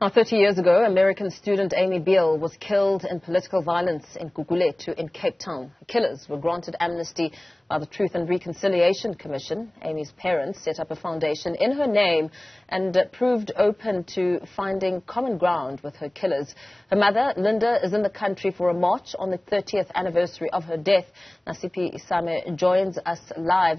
Now, 30 years ago, American student Amy Biehl was killed in political violence in Gugulethu in Cape Town. Killers were granted amnesty by the Truth and Reconciliation Commission. Amy's parents set up a foundation in her name and proved open to finding common ground with her killers. Her mother, Linda, is in the country for a march on the 30th anniversary of her death. Nasiphi Isame joins us live.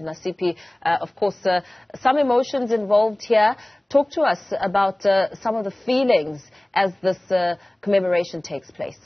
Nasiphi, uh, of course, uh, some emotions involved here. Talk to us about uh, some of the feelings as this uh, commemoration takes place.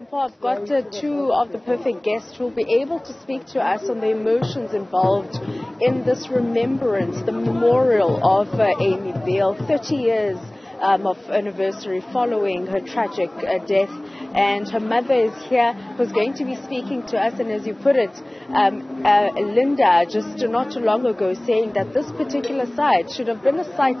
I've got uh, two of the perfect guests who will be able to speak to us on the emotions involved in this remembrance, the memorial of uh, Amy Biehl, 30 years um, of anniversary following her tragic uh, death. And her mother is here who's going to be speaking to us. And as you put it, um, uh, Linda, just not too long ago, saying that this particular site should have been a site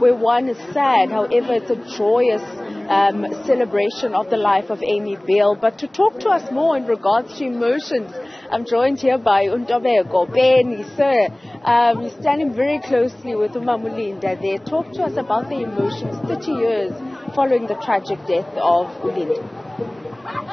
where one is sad. However, it's a joyous um, celebration of the life of Amy Biehl. But to talk to us more in regards to emotions, I'm joined here by Untobeko Peni, sir. Um, you're standing very closely with Umamulinda there. Talk to us about the emotions 30 years following the tragic death of Ulinda,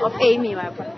of Amy, my friend.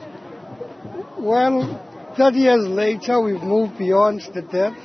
Well, 30 years later, we've moved beyond the death.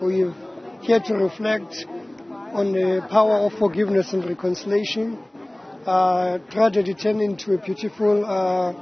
We've here to reflect on the power of forgiveness and reconciliation uh, tragedy turned into a beautiful uh,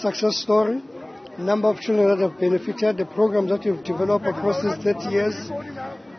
success story. Number of children that have benefited, the programs that we've developed across these 30 years.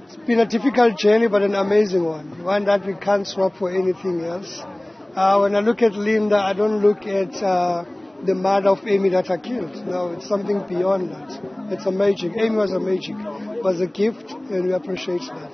It's been a difficult journey, but an amazing one. One that we can't swap for anything else. Uh, when I look at Linda, I don't look at uh, the mother of Amy that I killed. No, it's something beyond that. It's a magic. Amy was a magic. It was a gift, and we appreciate that.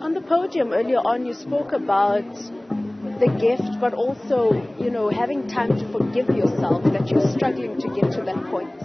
On the podium earlier on, you spoke about the gift, but also, you know, having time to forgive yourself that you're struggling to get to that point?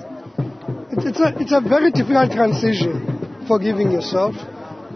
It's a, it's a very difficult transition, forgiving yourself.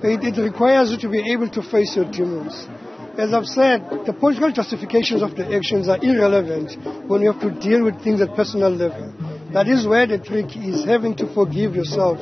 It, it requires you to be able to face your demons. As I've said, the political justifications of the actions are irrelevant when you have to deal with things at personal level. That is where the trick is having to forgive yourself.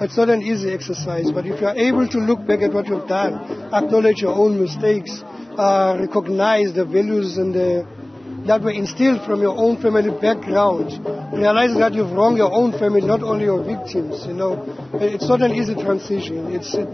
It's not an easy exercise, but if you are able to look back at what you've done, acknowledge your own mistakes, uh, recognize the values and the, that were instilled from your own family background. Realizing that you've wronged your own family, not only your victims. You know, it's not an easy transition. It's a,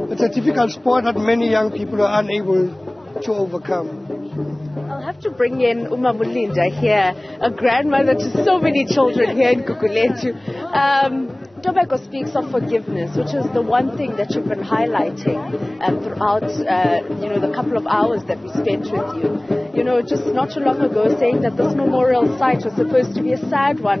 it's a difficult sport that many young people are unable to overcome. I'll have to bring in Uma Mulinda here, a grandmother to so many children here in Gugulethu. Um, Ntobeko speaks of forgiveness, which is the one thing that you've been highlighting um, throughout, uh, you know, the couple of hours that we spent with you. You know, just not too long ago saying that this memorial site was supposed to be a sad one.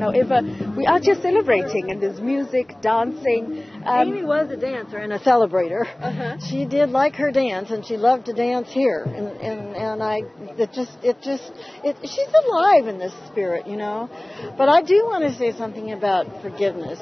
However, we are just celebrating and there's music, dancing. Um, Amy was a dancer and a celebrator. Uh-huh. She did like her dance and she loved to dance here. And, and, and I, it just, it just, it, she's alive in this spirit, you know. But I do want to say something about forgiveness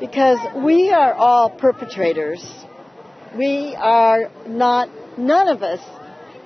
because we are all perpetrators. We are not, none of us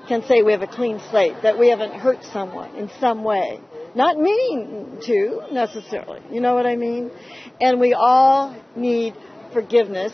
can say we have a clean slate, that we haven't hurt someone in some way. Not meaning to necessarily, you know what I mean? And we all need forgiveness.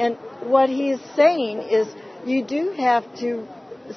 And what he's saying is you do have to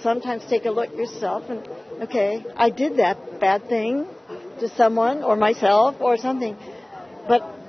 sometimes take a look yourself and, okay, I did that bad thing to someone or myself or something, but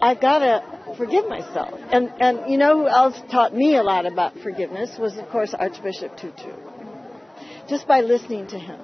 I've got to forgive myself. And and you know who else taught me a lot about forgiveness was of course Archbishop Tutu. Just by listening to him.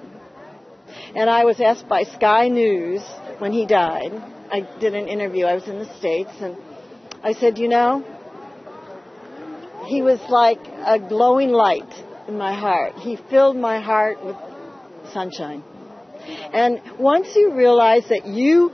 And I was asked by Sky News when he died. I did an interview. I was in the States and I said, "You know, he was like a glowing light in my heart. He filled my heart with sunshine." And once you realize that you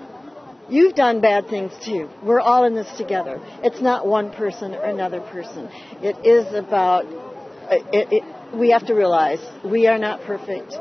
You've done bad things too. We're all in this together. It's not one person or another person. It is about, it, it, we have to realize we are not perfect.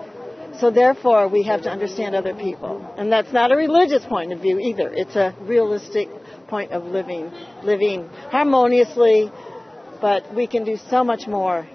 So therefore, we have to understand other people. And that's not a religious point of view either. It's a realistic point of living, living harmoniously, but we can do so much more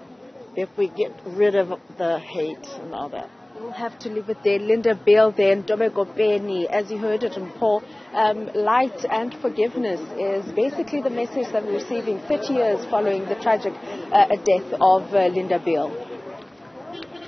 if we get rid of the hate and all that. We'll have to leave it there. Linda Biehl there and Ntobeko Peni, as you heard it in Paul. Um, light and forgiveness is basically the message that we're receiving 30 years following the tragic uh, death of uh, Linda Biehl.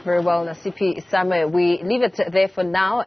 Very well, Nasiphi Isame. We leave it there for now.